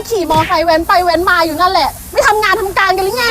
งขี่มอไซค์แว้นไปแว้นมาอยู่นั่นแหละ ไม่ทำงานทำการกันหรือไง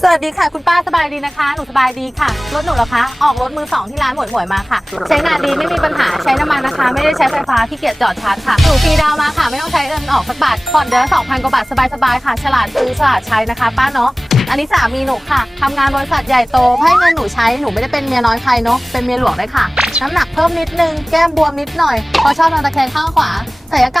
สวัสดีค่ะ คุณป้าสบายดีนะคะ หนูสบายดีค่ะรถหนูเหรอคะออกรถมือสองที่ร้านหมวยหมวยมาค่ะ ใช้งานดีไม่มีปัญหาใช้น้ำมันนะคะ ไม่ได้ใช้ไฟฟ้าที่เกียจจอดชาร์จค่ะหนูฟรีดาวมาค่ะ ไม่ต้องใช้เงินออกสักบาทผ่อนเดือนสองพันกว่าบาทสบายๆค่ะ ฉลาดซื้อฉลาดใช้นะคะ ป้าเนาะ อันนี้สามีหนูค่ะทำงานบริษัทใหญ่โตให้เงินหนูใช้หนูไม่ได้เป็นเมียน้อยใครเนาะเป็นเมียหลวงได้ค่ะ น้ำหนักเพิ่มนิดนึงแก้มบวมนิดหน่อยเพราะชอบนอนตะแคงข้างขวาศัลยกร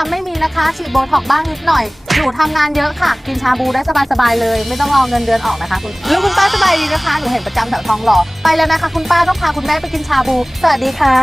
รมไม่มีนะคะ ฉีดโบท็อกบ้างนิดหน่อย หนูทำงานเยอะค่ะ กินชาบูได้สบายๆเลย ไม่ต้องรอเงินเดือนออกนะคะคุณลูกคุณป้าสบายดีนะคะหนูเห็นประจำแถวทองหล่อไปแล้วนะคะ คุณป้าต้องพาคุณแม่ไปกินชาบู สวัสดีค่ะ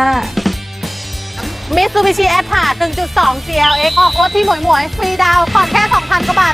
Mitsubishi a t t a 1.2 CLX ออกรถที่หมวยหมวยฟรีดาวน์ผ่อนแค่ 2,000กว่าบาท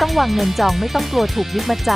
ต้องวางเงินจองไม่ต้องกลัวถูกยึดมาจ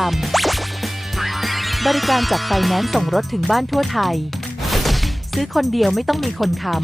ำ บริการจัดไฟแนนซ์ส่งรถถึงบ้านทั่วไทย ซื้อคนเดียวไม่ต้องมีคนค้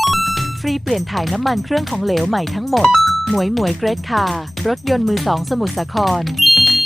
ำ ฟรีเปลี่ยนถ่ายน้ำมันเครื่องของเหลวใหม่ทั้งหมด หมวยหมวยเกรดคาร์รถยนต์มือสองสมุทรสาคร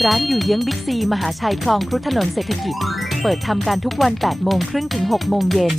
ร้านอยู่เยื้องบิ๊กซี มหาชัยคลองครุถนนเศรษฐกิจ เปิดทำการทุกวัน 8 โมงครึ่งถึง 6 โมงเย็น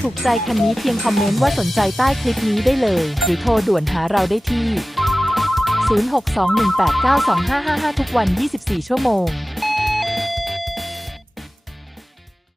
ถูกใจคันนี้เพียงคอมเมนต์ว่าสนใจใต้คลิปนี้ได้เลย หรือโทรด่วนหาเราได้ที่ 0621892555 ทุกวัน 24 ชั่วโมง